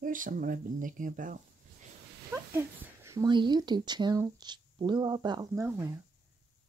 Here's something I've been thinking about. What if my YouTube channel just blew up out of nowhere?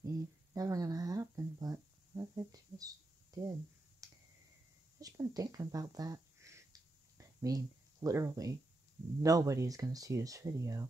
I mean, never gonna happen, but what if it just did? I've just been thinking about that. I mean, literally, nobody is gonna see this video.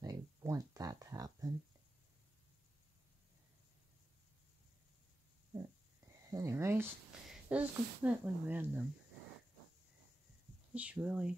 They want that to happen. Anyways, this is completely random. Just really,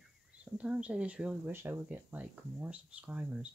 sometimes I just really wish I would get like more subscribers.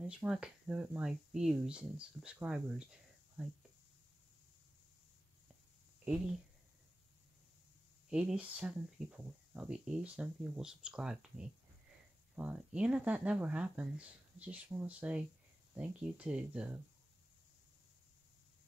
I just want to convert my views and subscribers. Like 80, 87 people. I'll be 87 people subscribe to me. But even if that never happens, I just want to say thank you to the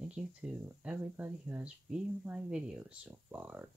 Thank you to everybody who has viewed my videos so far.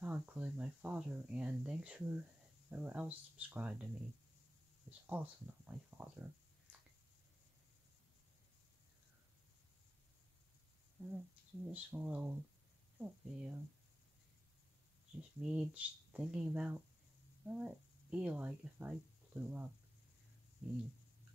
I'll include my father, and thanks for whoever else subscribed to me. It's also not my father. Just a little short video. Just me just thinking about what it'd be like if I blew up. I mean,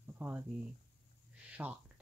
I'd probably be shocked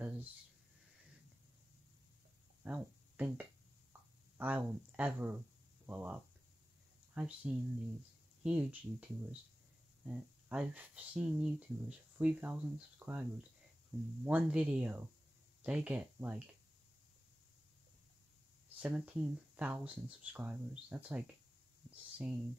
because I don't think I will ever blow up. I've seen these huge YouTubers that I've seen YouTubers 3,000 subscribers from one video. They get like 17,000 subscribers. That's like insane.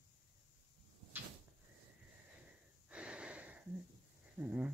Hmm.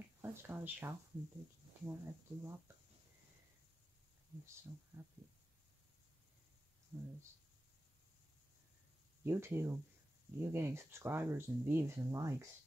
If I just got a shout from Big when I blew up. I'm so happy. Because YouTube, you getting subscribers and views and likes,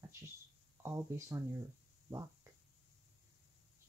that's just all based on your luck.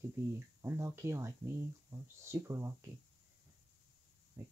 You could be unlucky like me or super lucky Like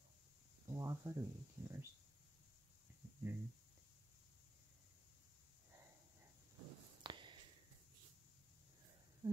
a lot of other YouTubers.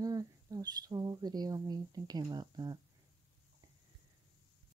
Uh, that was a whole video of me thinking about that.